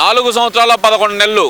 నాలుగు సంవత్సరాల పదకొండు నెలలు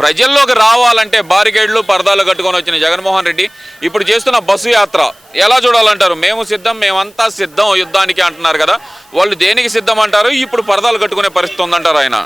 ప్రజల్లోకి రావాలంటే బారికేడ్లు పరదాలు కట్టుకొని వచ్చిన జగన్మోహన్ రెడ్డి ఇప్పుడు చేస్తున్న బస్సు యాత్ర ఎలా చూడాలంటారు? మేము సిద్ధం మేమంతా సిద్ధం యుద్ధానికి అంటున్నారు కదా. వాళ్ళు దేనికి సిద్ధం అంటారు? ఇప్పుడు పరదాలు కట్టుకునే పరిస్థితి ఉందంటారు ఆయన.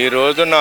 ఈ రోజున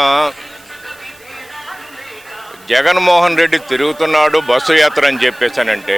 జగన్మోహన్ రెడ్డి తిరుగుతున్నాడు బస్సు యాత్ర అని చెప్పేసానంటే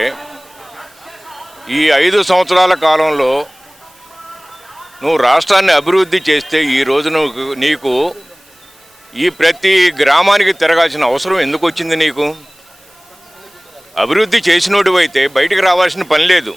ఈ ఐదు సంవత్సరాల కాలంలో నువ్వు రాష్ట్రాన్ని అభివృద్ధి చేస్తే ఈ రోజు నువ్వు నీకు ఈ ప్రతి గ్రామానికి తిరగాల్సిన అవసరం ఎందుకు వచ్చింది నీకు? అభివృద్ధి చేసినోడు అయితే బయటికి రావాల్సిన పని లేదు.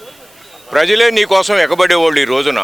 ప్రజలే నీకోసం ఎగబడేవాళ్ళు ఈ రోజున.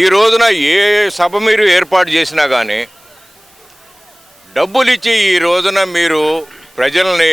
ఈ రోజున ఏ సభ మీరు ఏర్పాటు చేసినా కానీ డబ్బులు ఇచ్చి ఈ రోజున మీరు ప్రజల్ని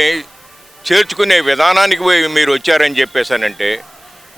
చేర్చుకునే విధానానికి పోయి మీరు వచ్చారని చెప్పేసానంటే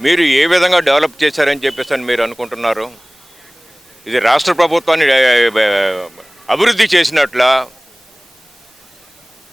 మీరు ఏ విధంగా డెవలప్ చేశారని చెప్పేసి అని మీరు అనుకుంటున్నారు? ఇది రాష్ట్ర ప్రభుత్వాన్ని అభివృద్ధి చేసినట్ల?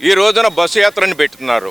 ఈ రోజున బస్సు యాత్రని పెట్టుతున్నారు.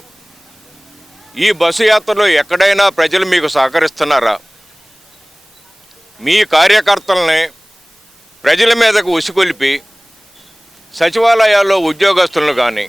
ఈ బస్సు యాత్రలో ఎక్కడైనా ప్రజలు మీకు సహకరిస్తున్నారా? మీ కార్యకర్తలని ప్రజల మీదకు ఉసికొలిపి సచివాలయాల్లో ఉద్యోగస్తులను కానీ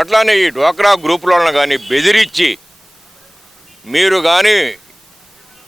అట్లానే ఈ డ్వాక్రా గ్రూపులను కానీ బెదిరించి మీరు కానీ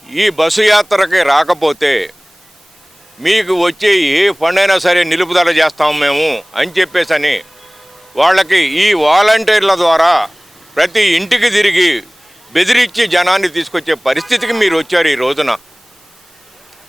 ఈ బస్సు యాత్రకి రాకపోతే మీకు వచ్చే ఏ ఫండ్ అయినా సరే నిలుపుదల చేస్తాం మేము అని చెప్పేసని వాళ్ళకి ఈ వాలంటీర్ల ద్వారా ప్రతి ఇంటికి తిరిగి బెదిరించి జనాన్ని తీసుకొచ్చే పరిస్థితికి మీరు వచ్చారు ఈ రోజున.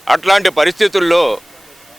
అట్లాంటి పరిస్థితుల్లో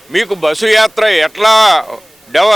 మీకు బస్సు యాత్ర ఎట్లా డెవ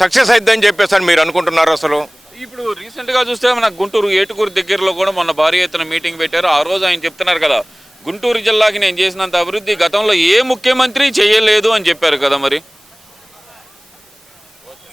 సక్సెస్ అయిద్దని చెప్పేసి మీరు అనుకుంటున్నారు అసలు? ఇప్పుడు రీసెంట్గా చూస్తే మన గుంటూరు ఏటుకూరు దగ్గరలో కూడా మొన్న భారీ ఎత్తున మీటింగ్ పెట్టారు. ఆ రోజు ఆయన చెప్తున్నారు కదా గుంటూరు జిల్లాకి నేను చేసినంత అభివృద్ధి గతంలో ఏ ముఖ్యమంత్రి చేయలేదు అని చెప్పారు కదా మరి?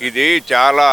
ఇది చాలా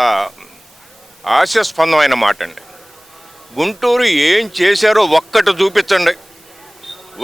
ఆశాస్పందమైన మాట అండి గుంటూరు ఏం చేశారో ఒక్కటి చూపించండి.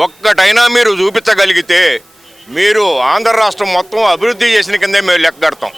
ఒక్కటైనా మీరు చూపించగలిగితే మీరు ఆంధ్ర రాష్ట్రం మొత్తం అభివృద్ధి చేసిన కిందే మేము లెక్క కడతాం.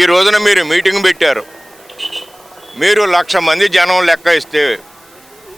ఈ రోజున మీరు మీటింగ్ పెట్టారు. మీరు లక్ష మంది జనం లెక్క ఇస్తే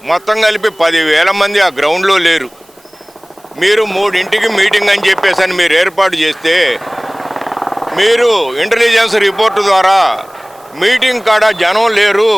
మొత్తం కలిపి పదివేల మంది ఆ గ్రౌండ్లో లేరు. మీరు మూడింటికి మీటింగ్ అని చెప్పేసి అని మీరు ఏర్పాటు చేస్తే మీరు ఇంటెలిజెన్స్ రిపోర్టు ద్వారా మీటింగ్ కాడ జనం లేరు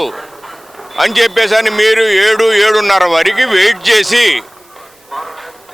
అని చెప్పేసి అని మీరు ఏడు ఏడున్నర వరకు వెయిట్ చేసి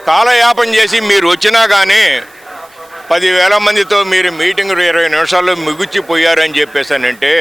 కాలయాపన చేసి మీరు వచ్చినా కానీ పదివేల మందితో మీరు మీటింగ్ ఇరవై నిమిషాల్లో మిగుచ్చిపోయారని చెప్పేసానంటే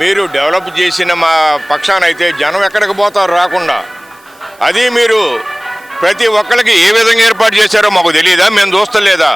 మీరు డెవలప్ చేసిన మా పక్షాన అయితే జనం ఎక్కడికి పోతారు రాకుండా? అది మీరు ప్రతి ఒక్కరికి ఏ విధంగా ఏర్పాటు చేశారో మాకు తెలియదా మేము చూస్తలేదా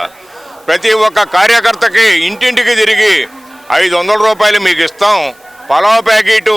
ప్రతి ఒక్క కార్యకర్తకి ఇంటింటికి తిరిగి ఐదు వందల రూపాయలు మీకు ఇస్తాం. పలావ్ ప్యాకెటు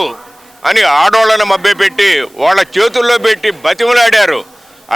అని ఆడోళ్ళని మభ్యపెట్టి వాళ్ళ చేతుల్లో పెట్టి బతిమలాడారు.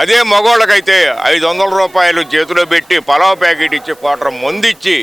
అదే మగవాళ్ళకైతే ఐదు వందల రూపాయలు చేతిలో పెట్టి పలావ్ ప్యాకెట్ ఇచ్చి క్వార్టర్ ముందిచ్చి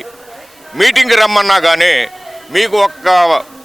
మీటింగ్కి రమ్మన్నా కానీ మీకు ఒక్క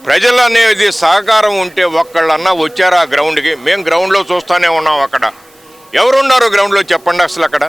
ప్రజలు అనేది సహకారం ఉంటే ఒక్కళ్ళన్నా వచ్చారా ఆ గ్రౌండ్కి? మేము గ్రౌండ్లో చూస్తూనే ఉన్నాం అక్కడ. ఎవరున్నారు గ్రౌండ్లో చెప్పండి అసలు అక్కడ?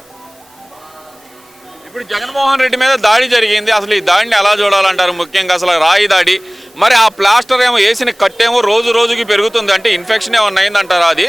ఇప్పుడు జగన్మోహన్ రెడ్డి మీద దాడి జరిగింది. అసలు ఈ దాడిని ఎలా చూడాలంటారు? ముఖ్యంగా అసలు రాయి దాడి. మరి ఆ ప్లాస్టర్ ఏమో వేసిన కట్టేమో రోజు రోజుకి పెరుగుతుంది అంటే ఇన్ఫెక్షన్ ఏమన్నా అయిందంటారా అది?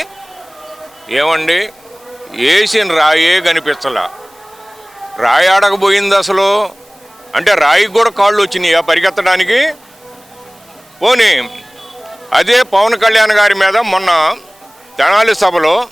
ఏమండి? వేసిన రాయే కనిపించలా రాయి ఆడకపోయింది అసలు. అంటే రాయికి కూడా కాళ్ళు వచ్చినాయా పరిగెత్తడానికి? పోనీ అదే పవన్ కళ్యాణ్ గారి మీద మొన్న తెనాలి సభలో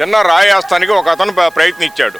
చిన్న రాయి ఒక అతను ప్రయత్నించాడు.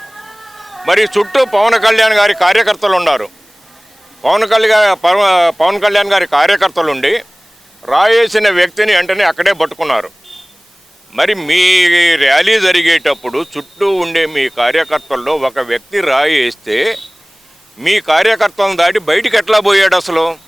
మరి చుట్టూ పవన్ కళ్యాణ్ గారి కార్యకర్తలు ఉన్నారు. పవన్ కళ్యాణ్ పవ- పవన్ కళ్యాణ్ గారి కార్యకర్తలు ఉండి రాయేసిన వ్యక్తిని వెంటనే అక్కడే పట్టుకున్నారు. మరి మీ ర్యాలీ జరిగేటప్పుడు చుట్టూ ఉండే మీ కార్యకర్తల్లో ఒక వ్యక్తి రాయి వేస్తే మీ కార్యకర్తలను దాటి బయటికి ఎట్లా పోయాడు అసలు?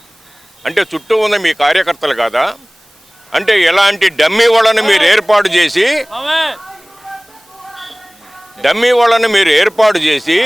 అంటే చుట్టూ ఉన్న మీ కార్యకర్తలు కాదా? అంటే ఎలాంటి డమ్మీ వాళ్ళని మీరు ఏర్పాటు చేసి డమ్మీ వాళ్ళని మీరు ఏర్పాటు చేసి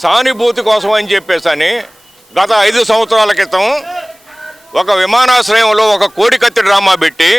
సానుభూతి కోసం అని చెప్పేసని గత ఐదు సంవత్సరాల క్రితం ఒక విమానాశ్రయంలో ఒక కోడికత్తి డ్రామా పెట్టి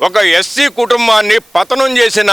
ఒక ఎస్సీ కుటుంబాన్ని పతనం చేసిన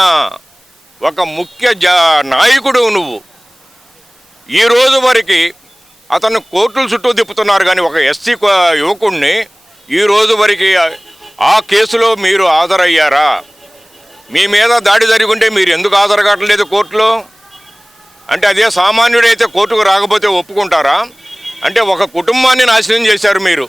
ఒక ముఖ్య జా నాయకుడు నువ్వు. ఈ రోజు వరకు అతను కోర్టుల చుట్టూ తిప్పుతున్నారు కానీ ఒక ఎస్సీ యువకుడిని ఈ రోజు వరకు ఆ కేసులో మీరు హాజరయ్యారా? మీ మీద దాడి జరిగి ఉంటే మీరు ఎందుకు హాజరు కావట్లేదు కోర్టులో? అంటే అదే సామాన్యుడైతే కోర్టుకు రాకపోతే ఒప్పుకుంటారా? అంటే ఒక కుటుంబాన్ని నాశనం చేశారు మీరు.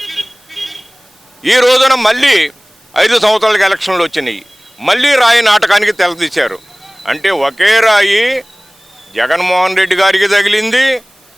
ఈ రోజున మళ్ళీ ఐదు సంవత్సరాలకు ఎలక్షన్లు వచ్చినాయి. మళ్ళీ రాయి నాటకానికి తెలదీశారు అంటే ఒకే రాయి జగన్మోహన్ రెడ్డి గారికి తగిలింది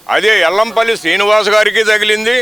అదే ఎల్లంపల్లి శ్రీనివాస్ గారికి తగిలింది.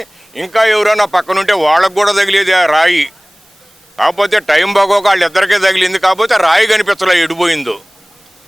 ఇంకా ఎవరైనా పక్కనుంటే వాళ్ళకు కూడా తగిలేది ఆ రాయి. కాకపోతే టైం బాగోక వాళ్ళిద్దరికే తగిలింది. కాకపోతే రాయి కనిపించలే ఎడిపోయిందో.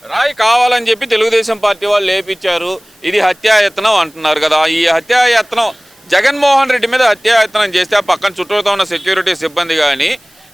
రాయి కావాలని చెప్పి తెలుగుదేశం పార్టీ వాళ్ళు లేపించారు. ఇది హత్యాయత్నం అంటున్నారు కదా. ఈ హత్యాయత్నం జగన్మోహన్ రెడ్డి మీద హత్యాయత్నం చేస్తే ఆ పక్కన చుట్టూతో ఉన్న సెక్యూరిటీ సిబ్బంది కానీ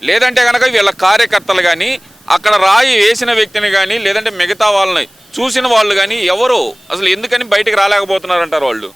లేదంటే కనుక వీళ్ళ కార్యకర్తలు కానీ అక్కడ రాయి వేసిన వ్యక్తిని కానీ లేదంటే మిగతా వాళ్ళని చూసిన వాళ్ళు కానీ ఎవరు? అసలు ఎందుకని బయటకు రాలేకపోతున్నారంటారు వాళ్ళు?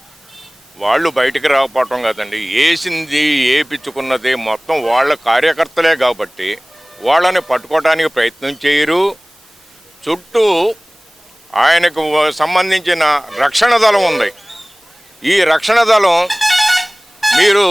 వాళ్ళు బయటికి రాకపోవటం కాదండి. వేసింది ఏపించుకున్నది మొత్తం వాళ్ళ కార్యకర్తలే కాబట్టి వాళ్ళని పట్టుకోవడానికి ప్రయత్నం చేయరు. చుట్టూ ఆయనకు సంబంధించిన రక్షణ దళం ఉంది. ఈ రక్షణ దళం మీరు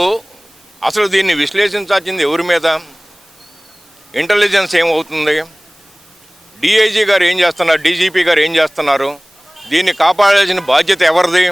అసలు దీన్ని విశ్లేషించాల్సింది ఎవరి మీద? ఇంటెలిజెన్స్ ఏమవుతుంది? డిఐజీ గారు ఏం చేస్తున్నారు? డీజీపీ గారు ఏం చేస్తున్నారు? దీన్ని కాపాడాల్సిన బాధ్యత ఎవరిది?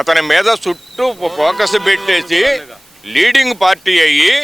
అతని మీద చుట్టూ ఫోకస్ పెట్టేసి లీడింగ్ పార్టీ అయ్యి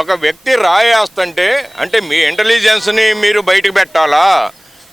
ఒక వ్యక్తి రాయేస్తుంటే అంటే మీ ఇంటెలిజెన్స్ని మీరు బయటకు పెట్టాలా?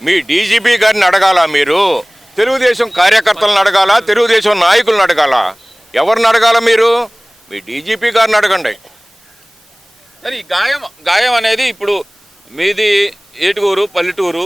మీ డీజీపీ గారిని అడగాలా మీరు? తెలుగుదేశం కార్యకర్తలను అడగాల? తెలుగుదేశం నాయకులను అడగాల? ఎవరిని అడగాల మీరు? మీ డీజీపీ గారిని అడగండి. మరి ఈ గాయం గాయం అనేది ఇప్పుడు మీది ఏటుగూరు పల్లెటూరు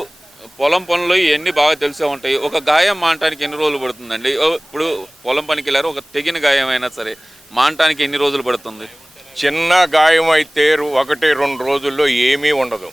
పొలం పనులు ఇవన్నీ బాగా తెలిసే ఉంటాయి. ఒక గాయం మానటానికి ఎన్ని రోజులు పడుతుందండి? ఓ, ఇప్పుడు పొలం పనికి వెళ్ళారు ఒక తెగిన గాయం అయినా సరే మానటానికి ఎన్ని రోజులు పడుతుంది? చిన్న గాయం అయితే ఒకటి రెండు రోజుల్లో ఏమీ ఉండదు.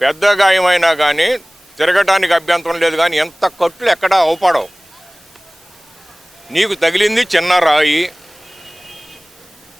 పెద్ద గాయమైనా కానీ తిరగటానికి అభ్యంతరం లేదు కానీ ఎంత కట్లు ఎక్కడా అవపడవు. నీకు తగిలింది చిన్న రాయి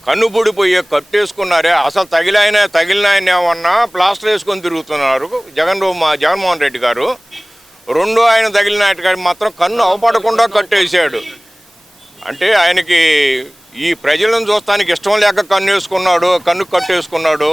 కన్నుబూడిపోయే కట్టేసుకున్నారే. అసలు తగిలాయన తగిలిన ఏమన్నా ప్లాస్టర్ వేసుకొని తిరుగుతున్నారు జగన్ మా జగన్మోహన్ రెడ్డి గారు. రెండు ఆయన తగిలిన గారు మాత్రం కన్ను అవపడకుండా కట్టేశాడు. అంటే ఆయనకి ఈ ప్రజలను చూస్తానికి ఇష్టం లేక కన్ను వేసుకున్నాడు కన్ను కట్టేసుకున్నాడు.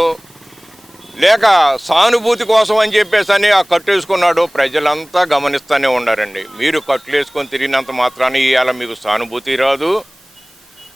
లేక సానుభూతి కోసం అని చెప్పేసి అని ఆ కట్టేసుకున్నాడు ప్రజలంతా గమనిస్తూనే ఉన్నారండి. మీరు కట్టులేసుకొని తిరిగినంత మాత్రాన ఇవాళ మీకు సానుభూతి రాదు.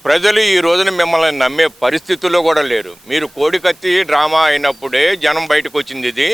ప్రజలు ఈ రోజున మిమ్మల్ని నమ్మే పరిస్థితుల్లో కూడా లేరు. మీరు కోడికత్తి డ్రామా అయినప్పుడే జనం బయటకు వచ్చింది ఇది.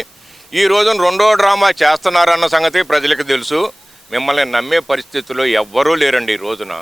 ఈ రోజున రెండో డ్రామా చేస్తున్నారన్న సంగతి ప్రజలకు తెలుసు. మిమ్మల్ని నమ్మే పరిస్థితుల్లో ఎవ్వరూ లేరండి ఈ రోజున.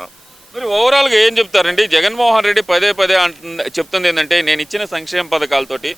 మరి ఓవరాల్గా ఏం చెప్తారండి? జగన్మోహన్ రెడ్డి పదే పదే అంటు చెప్తుంది ఏంటంటే నేను ఇచ్చిన సంక్షేమ పథకాలతోటి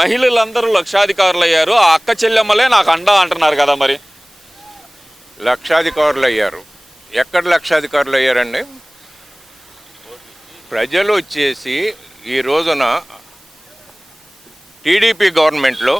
మహిళలందరూ లక్షాధికారులు అయ్యారు ఆ అక్క చెల్లెమ్మలే నాకు అండా అంటున్నారు కదా మరి. లక్షాధికారులు అయ్యారు ఎక్కడ లక్షాధికారులు అయ్యారండి ప్రజలు వచ్చేసి ఈ రోజున టీడీపీ గవర్నమెంట్లో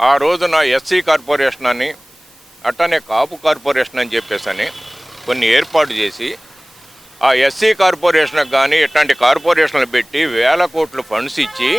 ఆ రోజున ఎస్సీ కార్పొరేషన్ అని అట్టనే కాపు కార్పొరేషన్ అని చెప్పేసి అని కొన్ని ఏర్పాటు చేసి ఆ ఎస్సీ కార్పొరేషన్కి కానీ ఇట్లాంటి కార్పొరేషన్లు పెట్టి వేల కోట్లు ఫండ్స్ ఇచ్చి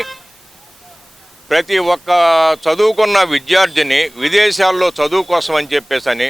ప్రతి ఒక్క చదువుకున్న విద్యార్థిని విదేశాల్లో చదువు కోసం అని చెప్పేసి అని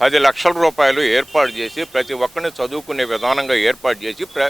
పది లక్షల రూపాయలు ఏర్పాటు చేసి ప్రతి ఒక్కరిని చదువుకునే విధానంగా ఏర్పాటు చేసి ప్ర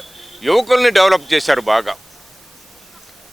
యువకుల్ని డెవలప్ చేశారు బాగా.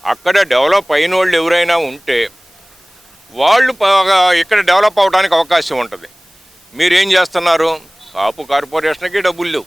అక్కడ డెవలప్ అయిన వాళ్ళు ఎవరైనా ఉంటే వాళ్ళు ఇక్కడ డెవలప్ అవడానికి అవకాశం ఉంటుంది. మీరేం చేస్తున్నారు? కాపు కార్పొరేషన్కి డబ్బులు లేవు.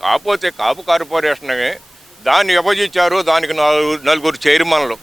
కాకపోతే కాపు కార్పొరేషన్కి దాన్ని విభజించారు దానికి నాలుగు నలుగురు చైర్మన్లు.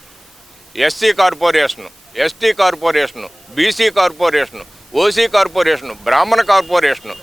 SC corporation ST corporation BC corporation OC corporation Brahmana corporation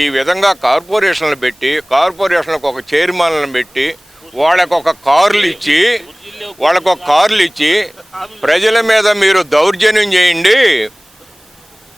ఈ విధంగా కార్పొరేషన్లు పెట్టి కార్పొరేషన్లకు ఒక చైర్మన్లను పెట్టి వాళ్ళకు ఒక కార్లు ఇచ్చి వాళ్ళకు ఒక కార్లు ఇచ్చి ప్రజల మీద మీరు దౌర్జన్యం చేయండి.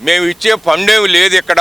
మేము ఇచ్చే ఫండ్ ఏమి లేదు ఇక్కడ.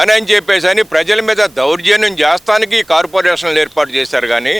అని అని చెప్పేసి అని ప్రజల మీద దౌర్జన్యం చేస్తానికి ఈ కార్పొరేషన్లు ఏర్పాటు చేశారు కానీ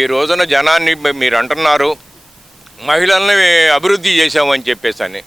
ఈ రోజున జనాన్ని మీరు అంటున్నారు మహిళల్ని అభివృద్ధి చేశామని చెప్పేసి అని.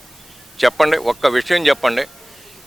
చెప్పండి ఒక్క విషయం చెప్పండి.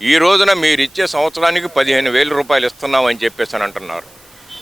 ఈ రోజున మీరు ఇచ్చే సంవత్సరానికి పదిహేను వేల రూపాయలు ఇస్తున్నామని చెప్పేసి అని అంటున్నారు.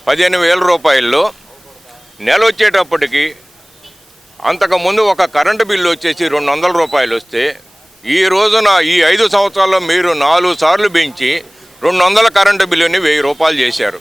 పదిహేను వేల రూపాయల్లో నెల వచ్చేటప్పటికి అంతకుముందు ఒక కరెంటు బిల్లు వచ్చేసి రెండు వందల రూపాయలు వస్తే ఈ రోజున ఈ ఐదు సంవత్సరాల్లో మీరు నాలుగు సార్లు పెంచి రెండు వందల కరెంటు బిల్లుని వెయ్యి రూపాయలు చేశారు.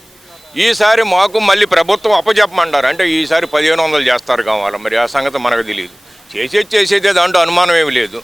ఈసారి మాకు మళ్ళీ ప్రభుత్వం అప్పచెప్పమంటారు. అంటే ఈసారి పదిహేను వందలు చేస్తారు కావాలి? మరి ఆ సంగతి మనకు తెలియదు చేసేది చేసేదే దాంట్లో అనుమానం ఏమి లేదు.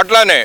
అట్లానే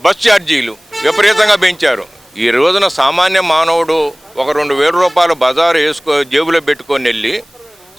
బస్ ఛార్జీలు విపరీతంగా పెంచారు. ఈ రోజున సామాన్య మానవుడు ఒక రెండు వేల రూపాయలు బజారు వేసుకో జేబులో పెట్టుకొని వెళ్ళి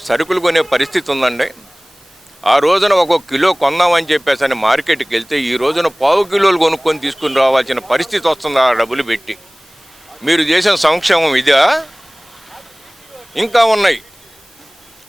సరుకులు కొనే పరిస్థితి ఉందండి. ఆ రోజున ఒక కిలో కొందామని చెప్పేసి అని మార్కెట్కి వెళ్తే ఈ రోజున పావు కిలోలు కొనుక్కొని తీసుకుని రావాల్సిన పరిస్థితి వస్తుంది ఆ డబ్బులు పెట్టి. మీరు చేసిన సంక్షేమం ఇదా? ఇంకా ఉన్నాయి.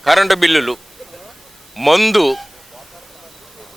కరెంటు బిల్లులు మందు.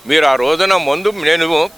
మీరు ఆ రోజున మందు నేను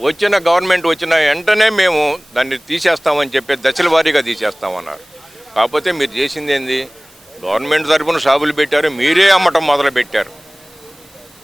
వచ్చిన గవర్నమెంట్ వచ్చిన వెంటనే మేము దాన్ని తీసేస్తామని చెప్పి దశల వారీగా తీసేస్తామన్నారు. కాకపోతే మీరు చేసింది ఏంది? గవర్నమెంట్ తరపున షాపులు పెట్టారు మీరే అమ్మటం మొదలుపెట్టారు.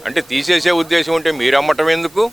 అంటే తీసేసే ఉద్దేశం ఉంటే మీరు అమ్మటం ఎందుకు?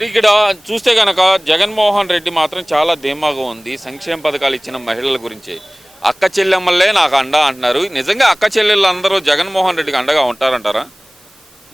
ఇక్కడ చూస్తే కనుక జగన్మోహన్ రెడ్డి మాత్రం చాలా ధీమాగా ఉంది సంక్షేమ పథకాలు ఇచ్చిన మహిళల గురించి. అక్క చెల్లెమ్మలే నాకు అండ అంటున్నారు. నిజంగా అక్క చెల్లెళ్ళందరూ జగన్మోహన్ రెడ్డికి అండగా ఉంటారంటారా?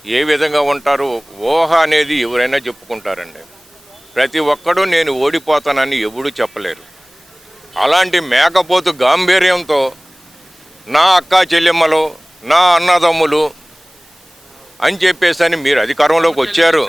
ఏ విధంగా ఉంటారు? ఊహ అనేది ఎవరైనా చెప్పుకుంటారండి. ప్రతి ఒక్కడూ నేను ఓడిపోతానని ఎవడూ చెప్పలేరు. అలాంటి మేకపోతు గాంభీర్యంతో నా అక్క చెల్లెమ్మలు నా అన్నదమ్ములు అని చెప్పేసి అని మీరు అధికారంలోకి వచ్చారు.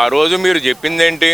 ఆ రోజు మీరు చెప్పిందేంటి?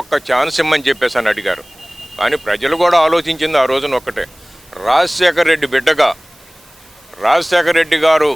ఒక్క ఛాన్స్ ఇమ్మని చెప్పేసి అని అడిగారు. కానీ ప్రజలు కూడా ఆలోచించింది ఆ రోజున ఒక్కటే రాజశేఖర రెడ్డి బిడ్డగా రాజశేఖర రెడ్డి గారు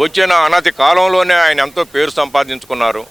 వచ్చిన అనతి కాలంలోనే ఆయన ఎంతో పేరు సంపాదించుకున్నారు.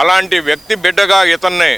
అలాంటి వ్యక్తి బిడ్డగా ఇతన్ని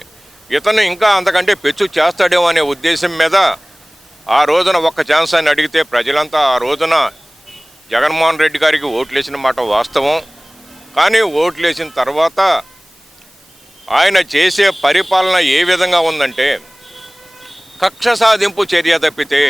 ఇతను ఇంకా అంతకంటే పెచ్చు చేస్తాడేమో అనే ఉద్దేశం మీద ఆ రోజున ఒక్క ఛాన్స్ అని అడిగితే ప్రజలంతా ఆ రోజున జగన్మోహన్ రెడ్డి గారికి ఓట్లేసిన మాట వాస్తవం. కానీ ఓట్లేసిన తర్వాత ఆయన చేసే పరిపాలన ఏ విధంగా ఉందంటే కక్ష సాధింపు చర్య తప్పితే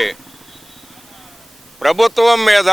ప్రభుత్వం మీద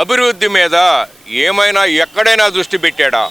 అభివృద్ధి మీద ఏమైనా ఎక్కడైనా దృష్టి పెట్టాడా?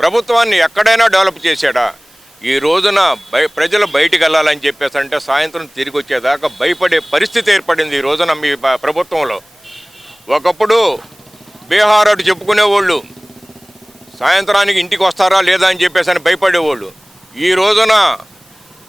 ప్రభుత్వాన్ని ఎక్కడైనా డెవలప్ చేశాడా? ఈ రోజున బయ ప్రజలు బయటికి వెళ్ళాలని చెప్పేసి అంటే సాయంత్రం తిరిగి వచ్చేదాకా భయపడే పరిస్థితి ఏర్పడింది ఈ రోజున మీ ప్రభుత్వంలో. ఒకప్పుడు బీహార్ అటు చెప్పుకునేవాళ్ళు సాయంత్రానికి ఇంటికి వస్తారా లేదా అని చెప్పేసి అని భయపడేవాళ్ళు. ఈ రోజున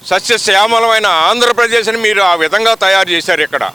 సస్యశ్యామలమైన ఆంధ్రప్రదేశ్ని మీరు ఆ విధంగా తయారు చేశారు ఇక్కడ.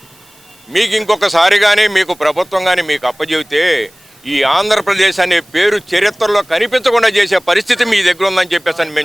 మీకు ఇంకొకసారి కానీ మీకు ప్రభుత్వం కానీ మీకు అప్పజెబితే ఈ ఆంధ్రప్రదేశ్ అనే పేరు చరిత్రలో కనిపించకుండా చేసే పరిస్థితి మీ దగ్గర ఉందని చెప్పేసి అని మేము